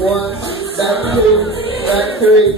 One, back two, back three.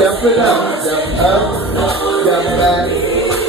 Jump it up, jump up, jump back,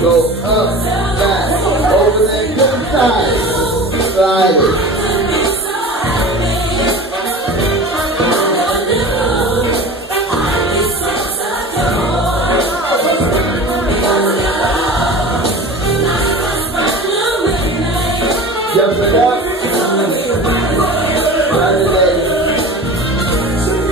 go up, back, over to the side, slide it.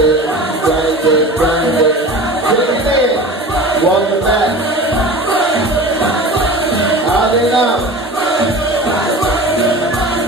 it, grind it, grind it.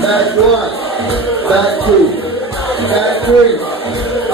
Back. One, back two, back three.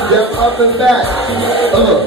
Jump up and back. Up,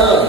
up,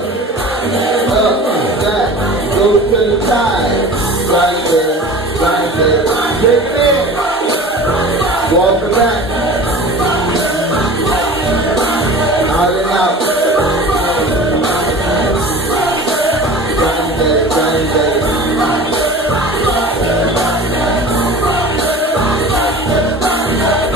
up, back. Go to the side. Right there, right there. Take it.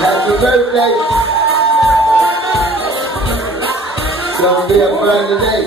Happy birthday! Gonna be a brand new day.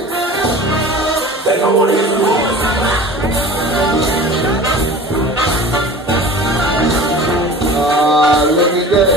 Ah, looking good.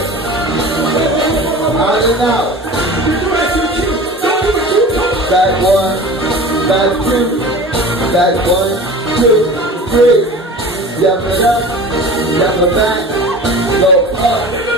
And out. Back one, back two, back one, two, three. Jump it up, jump it back, go up,